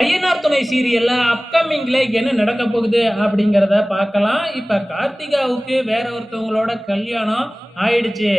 ஐயனார் துணை சீரியல்ல அப்கமிங்ல என்ன நடக்க போகுது அப்படிங்கிறத பார்க்கலாம். இப்ப கார்த்திகாவுக்கு வேற ஒருத்தவங்களோட கல்யாணம் ஆயிடுச்சு.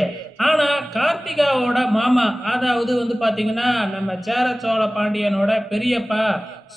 ஆனா கார்த்திகாவோட மாமா அதாவது வந்து பாத்தீங்கன்னா நம்ம சேர சோழ பாண்டியனோட பெரியப்பா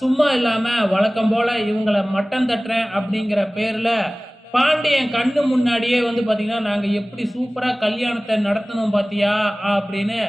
சும்மா இல்லாம வழக்கம் போல இவங்களை மட்டம் தட்டுறேன் அப்படிங்கிற பேர்ல பாண்டியன் கண்ணு முன்னாடியே வந்து பாத்தீங்கன்னா நாங்க எப்படி சூப்பரா கல்யாணத்தை நடத்தணும் பாத்தியா? அப்படின்னு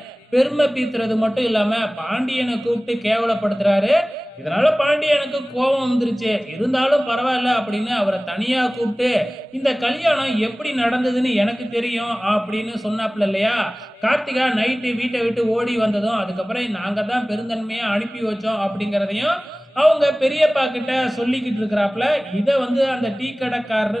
பெருமை பீத்துறது மட்டும் இல்லாம பாண்டியனை கூப்பிட்டு கேவலப்படுத்துறாரு. இதனால பாண்டியனுக்கு கோபம் வந்துருச்சு. இருந்தாலும் பரவாயில்ல அப்படின்னு அவரை தனியா கூப்பிட்டு இந்த கல்யாணம் எப்படி நடந்ததுன்னு எனக்கு தெரியும் அப்படின்னு சொன்னாப்ல இல்லையா? கார்த்திகா நைட்டு வீட்டை விட்டு ஓடி வந்ததும் அதுக்கப்புறம் நாங்க தான் பெருந்தன்மையா அனுப்பி வச்சோம் அப்படிங்கிறதையும் அவங்க பெரியப்பா கிட்ட சொல்லிக்கிட்டு இருக்கிறாப்புல. இதை வந்து அந்த டீ கடைக்காரரு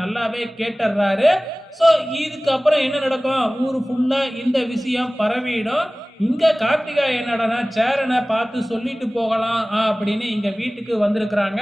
நல்லாவே கேட்டுடுறாரு ஸோ இதுக்கப்புறம் என்ன நடக்கும்? ஊர் ஃபுல்லாக இந்த விஷயம் பரவிடும். இங்கே கார்த்திகா என்னடனா சேரனை பார்த்து சொல்லிட்டு போகலாம் அப்படின்னு இங்கே வீட்டுக்கு வந்திருக்கிறாங்க.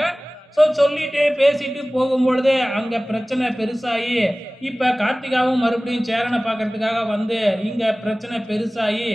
ஸோ சொல்லிட்டு பேசிட்டு போகும்பொழுதே அங்கே பிரச்சனை பெருசாகி இப்போ கார்த்திகாவும் மறுபடியும் சேரனை பார்க்கறதுக்காக வந்து இங்கே பிரச்சனை பெருசாகி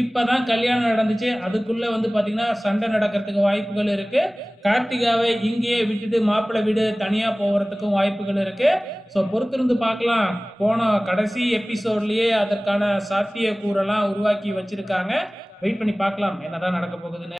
இப்போ தான் கல்யாணம் நடந்துச்சு. அதுக்குள்ளே வந்து பார்த்திங்கன்னா சண்டை நடக்கிறதுக்கு வாய்ப்புகள் இருக்குது கார்த்திகாவை இங்கேயே விட்டுட்டு மாப்பிள்ளை வீடு தனியாக போகிறதுக்கும் வாய்ப்புகள் இருக்குது ஸோ பொறுத்திருந்து பார்க்கலாம். போன கடைசி எபிசோட்லேயே அதற்கான சாத்திய கூறெல்லாம் உருவாக்கி வச்சிருக்காங்க. வெயிட் பண்ணி பார்க்கலாம். என்னதான் நடக்க போகுதுன்னு.